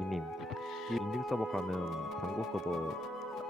이님. 이 인증 서버 가면 당구 서버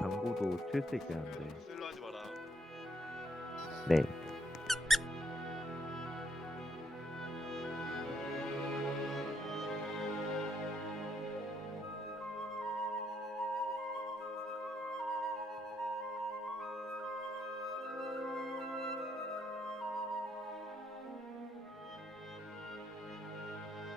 당구도 칠 수 있게 하는데. 일로 하지 마라. 네.